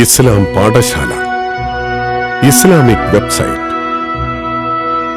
Islam Padasala. Islamic website.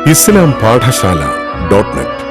Islam Padasala dot net.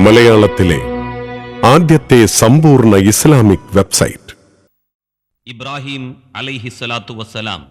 മലയാളത്തിലെ ആദ്യത്തെ സമ്പൂർണ ഇസ്ലാമിക് വെബ്സൈറ്റ്. ഇബ്രാഹിം അലൈഹിസ്സലാത്തു വസ്സലാം.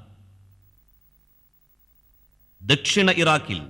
ദക്ഷിണ ഇറാഖിൽ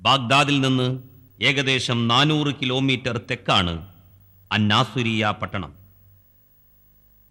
ബാഗ്ദാദിൽ നിന്ന് ഏകദേശം നാനൂറ് കിലോമീറ്റർ തെക്കാണ് അന്നാസുരിയ പട്ടണം.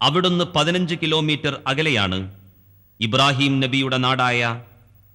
അവിടുന്ന് പതിനഞ്ച് കിലോമീറ്റർ അകലെയാണ് ഇബ്രാഹിം നബിയുടെ നാടായ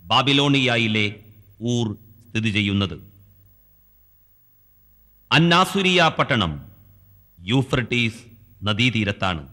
ബാബിലോണിയയിലെ ഊർ സ്ഥിതി ചെയ്യുന്നത്. അന്നാസുരിയ പട്ടണം യൂഫ്രട്ടീസ് നദീതീരത്താണ്.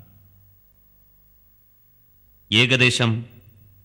ഏകദേശം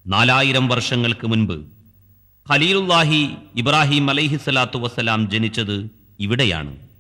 നാലായിരം വർഷങ്ങൾക്ക് മുൻപ് ഖലീലുല്ലാഹി ഇബ്രാഹിം അലൈഹിസ്സലാത്തു വസ്സലാം ജനിച്ചത് ഇവിടെയാണ്.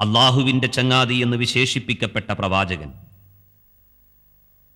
അള്ളാഹുവിന്റെ ചങ്ങാതി എന്ന് വിശേഷിപ്പിക്കപ്പെട്ട പ്രവാചകൻ.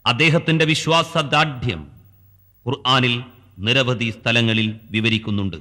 അദ്ദേഹത്തിന്റെ വിശ്വാസദാർഢ്യം ഖുർആാനിൽ നിരവധി സ്ഥലങ്ങളിൽ വിവരിക്കുന്നുണ്ട്.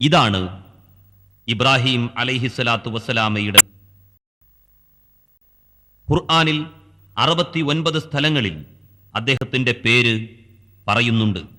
ഇതാണ് ഇബ്രാഹിം അലൈഹിസ്സലാത്തു വസ്സലാമയുടെ ഖുർആാനിൽ അറുപത്തി ഒൻപത് സ്ഥലങ്ങളിൽ അദ്ദേഹത്തിന്റെ പേര് പറയുന്നുണ്ട്.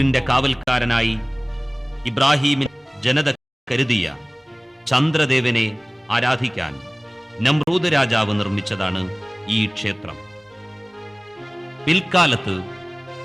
ഊറിന്റെ കാവൽക്കാരനായി ഇബ്രാഹീമിൻ ജനത കരുതിയ ചന്ദ്രദേവനെ ആരാധിക്കാൻ നമ്രൂദ് രാജാവ് നിർമ്മിച്ചതാണ് ഈ ക്ഷേത്രം. പിൽക്കാലത്ത്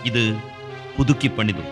ഇത് പുതുക്കിപ്പണിതു.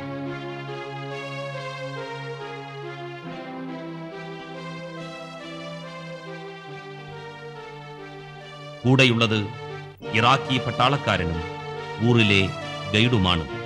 കൂടെയുള്ളത് ഇറാഖി പട്ടാളക്കാരനും ഊറിലെ ഗൈഡുമാണ്.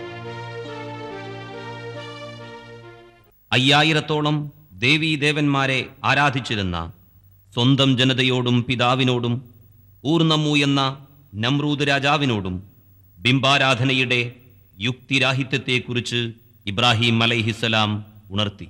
അയ്യായിരത്തോളം ദേവീദേവന്മാരെ ആരാധിച്ചിരുന്ന സ്വന്തം ജനതയോടും പിതാവിനോടും ഊർണമു എന്ന നമ്രൂദ് രാജാവിനോടും ബിംബാരാധനയുടെ യുക്തിരാഹിത്യത്തെക്കുറിച്ച് ഇബ്രാഹിം അലൈഹിസലാം ഉണർത്തി.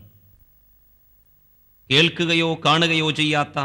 കേൾക്കുകയോ കാണുകയോ ചെയ്യാത്ത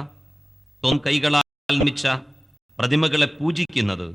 സ്വന്തം കൈകളാൽ നിർമ്മിച്ച പ്രതിമകളെ പൂജിക്കുന്നത്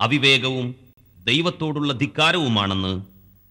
അവിവേകവും ദൈവത്തോടുള്ള ധിക്കാരവുമാണെന്ന്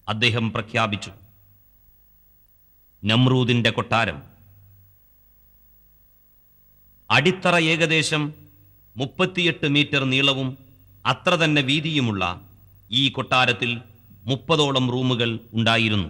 അദ്ദേഹം പ്രഖ്യാപിച്ചു. നമ്രൂദിന്റെ കൊട്ടാരം. അടിത്തറ ഏകദേശം മുപ്പത്തിയെട്ട് മീറ്റർ നീളവും അത്ര തന്നെ വീതിയുമുള്ള ഈ കൊട്ടാരത്തിൽ മുപ്പതോളം റൂമുകൾ ഉണ്ടായിരുന്നു.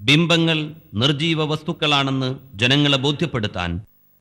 ബിംബങ്ങൾ നിർജീവ വസ്തുക്കളാണെന്ന് ജനങ്ങളെ ബോധ്യപ്പെടുത്താൻ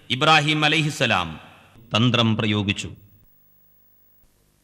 ഇബ്രാഹിം അലൈഹിസലാം തന്ത്രം പ്രയോഗിച്ചു.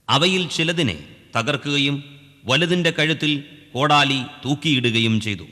അവയിൽ ചിലതിനെ തകർക്കുകയും വലുതിന്റെ കഴുത്തിൽ കോടാലി തൂക്കിയിടുകയും ചെയ്തു.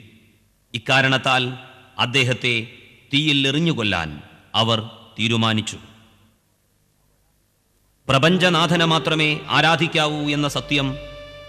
ഇക്കാരണത്താൽ അദ്ദേഹത്തെ തീയിൽ എറിഞ്ഞുകൊല്ലാൻ അവർ തീരുമാനിച്ചു. പ്രപഞ്ചനാഥനെ മാത്രമേ ആരാധിക്കാവൂ എന്ന സത്യം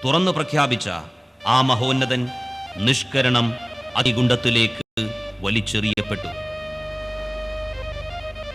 തുറന്നു പ്രഖ്യാപിച്ച ആ മഹോന്നതൻ നിഷ്കരണം അതികുണ്ടത്തിലേക്ക് വലിച്ചെറിയപ്പെട്ടു.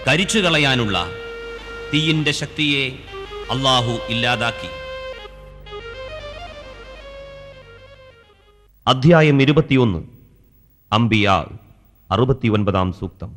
കരിച്ചു കളയാനുള്ള തീയിന്റെ ശക്തിയെ അള്ളാഹു ഇല്ലാതാക്കി. അധ്യായം ഇരുപത്തിയൊന്ന്. അംബിയ അറുപത്തിയൊൻപതാം സൂക്തം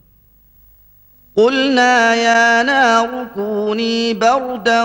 قلنا يا نار كوني بردا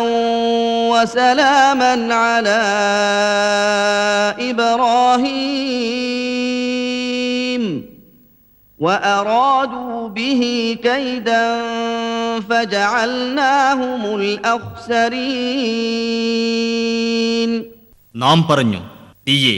وسلاما على ابراهيم وارادوا به كيدا فجعلناهم الاخسرين നാം പറഞ്ഞു തീയെ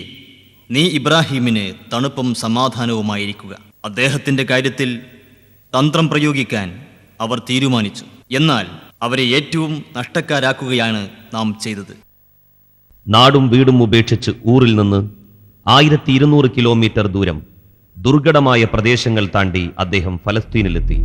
നീ ഇബ്രാഹീമിന് തണുപ്പും സമാധാനവുമായിരിക്കുക. അദ്ദേഹത്തിന്റെ കാര്യത്തിൽ തന്ത്രം പ്രയോഗിക്കാൻ അവർ തീരുമാനിച്ചു. എന്നാൽ അവരെ ഏറ്റവും നഷ്ടക്കാരാക്കുകയാണ് നാം ചെയ്തത്. നാടും വീടും ഉപേക്ഷിച്ച് ഊറിൽ നിന്ന് ആയിരത്തി ഇരുന്നൂറ് കിലോമീറ്റർ ദൂരം ദുർഘടമായ പ്രദേശങ്ങൾ താണ്ടി അദ്ദേഹം ഫലസ്തീനിലെത്തി.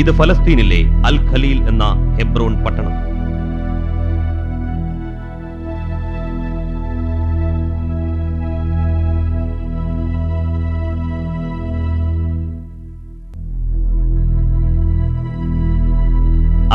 ഇത് ഫലസ്തീനിലെ അൽ ഖലീൽ എന്ന ഹെബ്രോൺ പട്ടണം.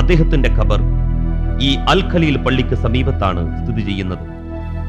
അദ്ദേഹത്തിന്റെ ഖബർ ഈ അൽ ഖലീൽ പള്ളിക്ക് സമീപത്താണ് സ്ഥിതി ചെയ്യുന്നത്.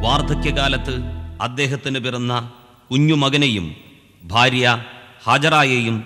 വാർദ്ധക്യകാലത്ത് അദ്ദേഹത്തിന് പിറന്ന കുഞ്ഞുമകനെയും ഭാര്യ ഹാജറായെയും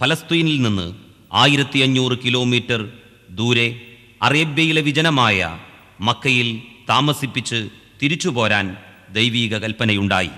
ഫലസ്തീനിൽ നിന്ന് ആയിരത്തി അഞ്ഞൂറ് കിലോമീറ്റർ ദൂരെ അറേബ്യയിലെ വിജനമായ മക്കയിൽ താമസിപ്പിച്ച് തിരിച്ചു പോരാൻ ദൈവീക കൽപ്പനയുണ്ടായി.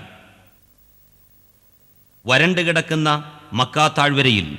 വരണ്ട് കിടക്കുന്ന മക്കാ താഴ്വരയിൽ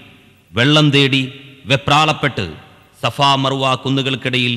വെള്ളം തേടി വെപ്രാളപ്പെട്ട് സഫാ മർവ കുന്നുകൾക്കിടയിൽ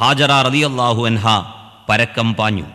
ഹാജറ റതിയല്ലാഹു അൻഹ പരക്കം പാഞ്ഞു.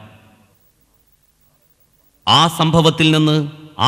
ആ സംഭവത്തിൽ നിന്ന്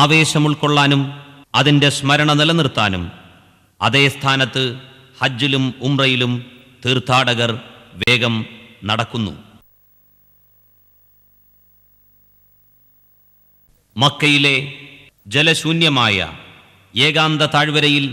ആവേശം ഉൾക്കൊള്ളാനും അതിന്റെ സ്മരണ നിലനിർത്താനും അതേ സ്ഥാനത്ത് ഹജ്ജിലും ഉംറയിലും തീർത്ഥാടകർ വേഗം നടക്കുന്നു. മക്കയിലെ ജലശൂന്യമായ ഏകാന്ത താഴ്വരയിൽ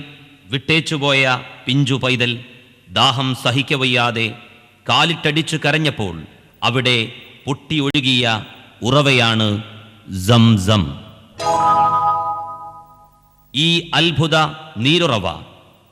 വിട്ടേച്ചുപോയ പിഞ്ചു പൈതൽ ദാഹം സഹിക്കവയ്യാതെ കാലിട്ടടിച്ചു കരഞ്ഞപ്പോൾ അവിടെ പൊട്ടിയൊഴുകിയ ഉറവയാണ് സംസം. ഈ അത്ഭുത നീരുറവ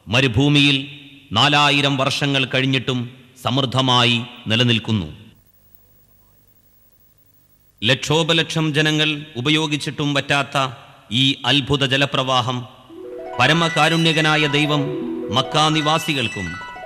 മരുഭൂമിയിൽ നാലായിരം വർഷങ്ങൾ കഴിഞ്ഞിട്ടും സമൃദ്ധമായി നിലനിൽക്കുന്നു. ലക്ഷോപലക്ഷം ജനങ്ങൾ ഉപയോഗിച്ചിട്ടും പറ്റാത്ത ഈ അത്ഭുത ജലപ്രവാഹം പരമകാരുണ്യകനായ ദൈവം മക്കാ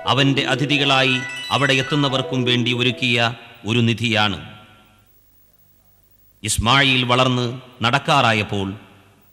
അവന്റെ അതിഥികളായി അവിടെ എത്തുന്നവർക്കും വേണ്ടി ഒരുക്കിയ ഒരു നിധിയാണ്. ഇസ്മായിൽ വളർന്ന് നടക്കാറായപ്പോൾ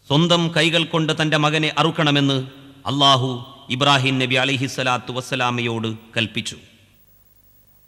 സ്വന്തം കൈകൾ കൊണ്ട് തന്റെ മകനെ അറുക്കണമെന്ന് അള്ളാഹു ഇബ്രാഹിം നബി അലിഹിസ്സലാത്തു വസ്സലാമയോട് കൽപ്പിച്ചു.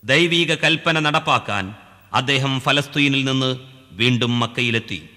ദൈവീക കൽപ്പന നടപ്പാക്കാൻ അദ്ദേഹം ഫലസ്തീനിൽ നിന്ന് വീണ്ടും മക്കയിലെത്തി.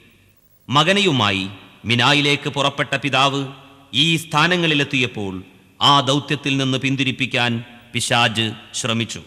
മകനെയുമായി മിനായിലേക്ക് പുറപ്പെട്ട പിതാവ് ഈ സ്ഥാനങ്ങളിലെത്തിയപ്പോൾ ആ ദൗത്യത്തിൽ നിന്ന് പിന്തിരിപ്പിക്കാൻ പിശാജ് ശ്രമിച്ചു.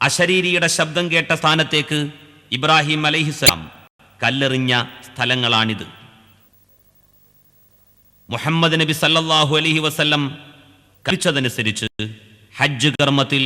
അശരീരിയുടെ ശബ്ദം കേട്ട സ്ഥാനത്തേക്ക് ഇബ്രാഹിം അലൈഹിസ്ലാം കല്ലെറിഞ്ഞ സ്ഥലങ്ങളാണിത്. മുഹമ്മദ് നബി സല്ലാഹു അലഹി വസ്ല്ലം കളിച്ചതനുസരിച്ച് ഹജ്ജ് കർമ്മത്തിൽ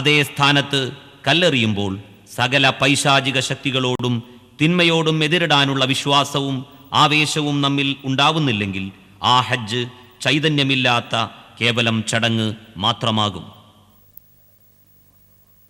അതേ സ്ഥാനത്ത് കല്ലെറിയുമ്പോൾ സകല പൈശാചിക ശക്തികളോടും തിന്മയോടും എതിരിടാനുള്ള വിശ്വാസവും ആവേശവും നമ്മിൽ ഉണ്ടാവുന്നില്ലെങ്കിൽ ആ ഹജ്ജ് ചൈതന്യമില്ലാത്ത കേവലം ചടങ്ങ് മാത്രമാകും.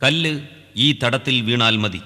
കല്ല് ഈ തടത്തിൽ വീണാൽ മതി.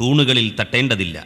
തൂണുകളിൽ തട്ടേണ്ടതില്ല.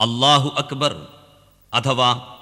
അള്ളാഹു അക്ബർ അഥവാ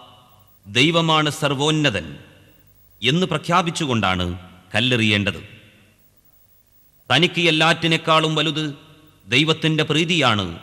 ദൈവമാണ് സർവോന്നതൻ എന്ന് പ്രഖ്യാപിച്ചുകൊണ്ടാണ് കല്ലെറിയേണ്ടത്. തനിക്ക് എല്ലാറ്റിനേക്കാളും വലുത് ദൈവത്തിന്റെ പ്രീതിയാണ്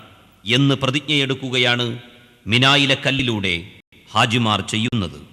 എന്ന് പ്രതിജ്ഞയെടുക്കുകയാണ് മിനായിലെ കല്ലിലൂടെ ഹാജിമാർ ചെയ്യുന്നത്.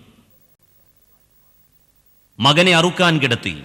മകനെ അറുക്കാൻ കിടത്തി.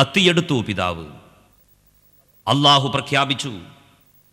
കത്തിയെടുത്തു പിതാവ്. അള്ളാഹു പ്രഖ്യാപിച്ചു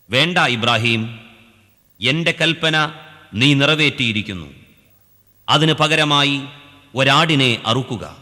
വേണ്ട ഇബ്രാഹിം എന്റെ കൽപ്പന നീ നിറവേറ്റിയിരിക്കുന്നു. അതിന് പകരമായി ഒരാടിനെ അറുക്കുക.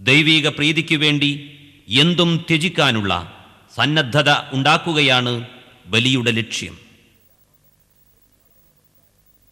ദൈവീക പ്രീതിക്ക് വേണ്ടി എന്തും ത്യജിക്കാനുള്ള സന്നദ്ധത ഉണ്ടാക്കുകയാണ് ബലിയുടെ ലക്ഷ്യം.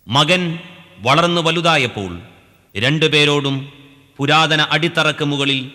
മകൻ വളർന്നു വലുതായപ്പോൾ രണ്ടുപേരോടും പുരാതന അടിത്തറക്ക് മുകളിൽ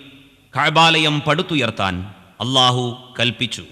കഴബാലയം പടുത്തുയർത്താൻ അള്ളാഹു കൽപ്പിച്ചു.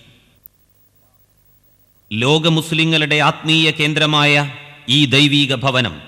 ലോക മുസ്ലിങ്ങളുടെ ആത്മീയ കേന്ദ്രമായ ഈ ദൈവീക ഭവനം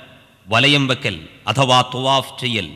വലയം വെക്കൽ അഥവാ തുവാഫ് ചെയ്യൽ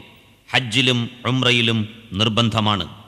ഹജ്ജിലും ഉംറയിലും നിർബന്ധമാണ്.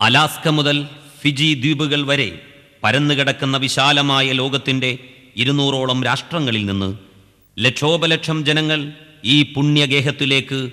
അലാസ്ക മുതൽ ഫിജി ദ്വീപുകൾ വരെ പരന്നുകിടക്കുന്ന വിശാലമായ ലോകത്തിന്റെ ഇരുന്നൂറോളം രാഷ്ട്രങ്ങളിൽ നിന്ന് ലക്ഷോപലക്ഷം ജനങ്ങൾ ഈ പുണ്യഗേഹത്തിലേക്ക്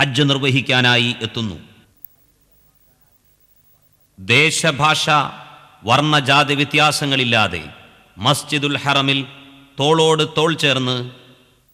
ഹജ്ജ് നിർവഹിക്കാനായി എത്തുന്നു. ദേശഭാഷ വർണജാതി വ്യത്യാസങ്ങളില്ലാതെ മസ്ജിദുൽ ഹറമിൽ തോളോട് തോൾ ചേർന്ന്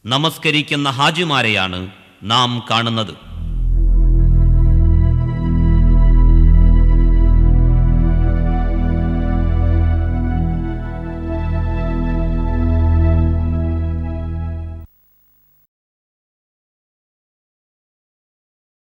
നമസ്കരിക്കുന്ന ഹാജിമാരെയാണ് നാം കാണുന്നത്.